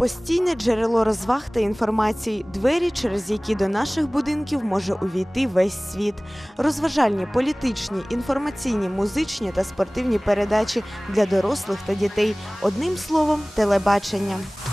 Постійне джерело розваг та інформації, двері, через які до наших будинків може увійти весь світ. Розважальні, політичні, інформаційні, музичні та спортивні передачі для дорослих та дітей. Одним словом, телебачення. –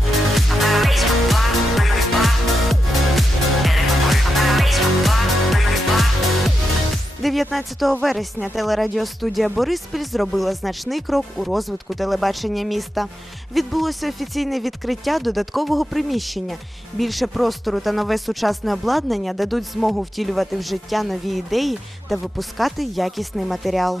19 вересня телерадіостудія Бориспіль зробила значний крок у розвитку телебачення міста. Відбулося офіційне відкриття додаткового приміщення. Більше простору та нове сучасне обладнання дадуть змогу втілювати в життя нові ідеї та випускати якісний матеріал.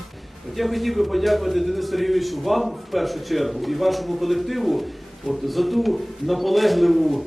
От я хотів би подякувати Денису Сергійовичу вам в першу чергу і вашому колективу от, за ту наполегливу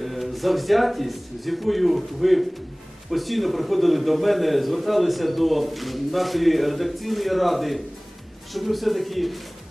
е, завзятість, з якою ви постійно приходили до мене, зверталися до нашої редакційної ради, щоб ми все-таки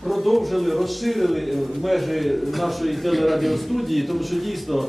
продовжили, розширили е, межі нашої телерадіостудії, тому що дійсно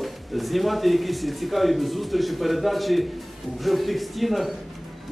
знімати якісь цікаві зустрічі, передачі вже в тих стінах.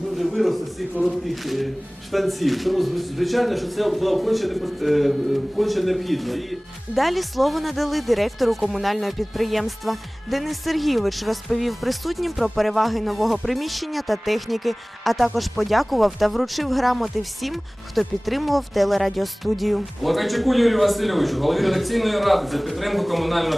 Ми вже виросли з цих коротких е, штанців. Тому звичайно, що це було конче, е, е, конче необхідно. І Далі слово надали директору комунального підприємства. Денис Сергійович розповів присутнім про переваги нового приміщення та техніки, а також подякував та вручив грамоти всім, хто підтримував телерадіостудію. Локайчуку Юрію Васильовичу, голові редакційної ради за підтримку комунального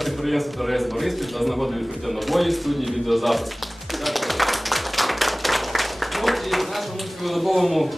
підприємства ТРС Бориспіль та з нагоди відкриття нової студії відеозапису. Нашому цілодобовому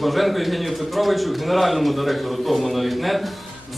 Боженко Євгенію Петровичу, генеральному директору ТОВ «Монолітнет»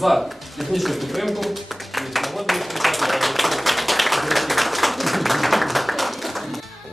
за технічну підтримку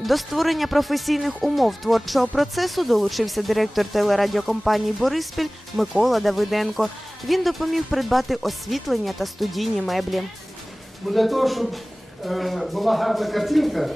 До створення професійних умов творчого процесу долучився директор телерадіокомпанії Бориспіль Микола Давиденко. Він допоміг придбати освітлення та студійні меблі. Бо для того, щоб е, була гарна картинка,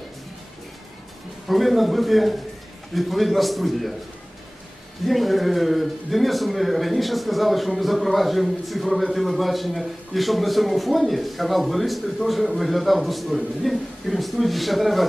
повинна бути відповідна студія. Їм, е, Денису ми раніше сказали, що ми запроваджуємо цифрове телебачення, і щоб на цьому фоні канал Бориспіль теж виглядав достойно. Їм, крім студії, ще треба,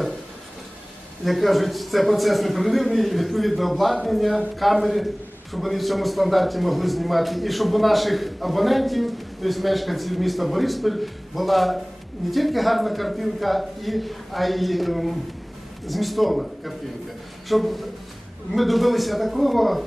як кажуть, це процес непрерывний, відповідне обладнання, камери, щоб вони в цьому стандарті могли знімати. І щоб у наших абонентів, тобто мешканців міста Бориспіль, була не тільки гарна картинка, а й ем, змістовна картинка. Щоб ми добилися такого,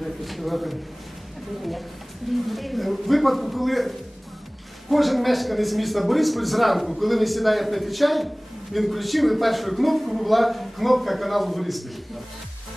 як сказати, випадку, коли кожен мешканець міста Бориспіль зранку, коли він сідає пити чай, він включив і першою кнопкою була кнопка каналу Бориспіль.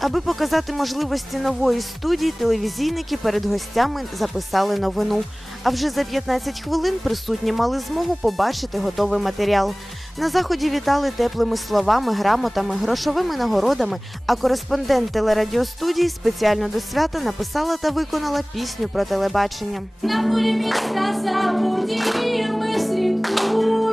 Аби показати можливості нової студії, телевізійники перед гостями записали новину. А вже за 15 хвилин присутні мали змогу побачити готовий матеріал. На заході вітали теплими словами, грамотами, грошовими нагородами. А кореспондент телерадіостудії спеціально до свята написала та виконала пісню про телебачення. На полі міста забудів ми слідкуємо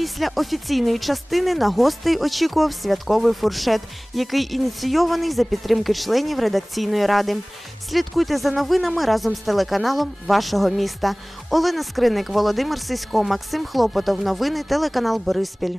Після офіційної частини на гостей очікував святковий фуршет, який ініційований за підтримки членів редакційної ради. Слідкуйте за новинами разом з телеканалом вашого міста. Олена Скриник, Володимир Сисько, Максим Хлопотов. Новини телеканал Бориспіль.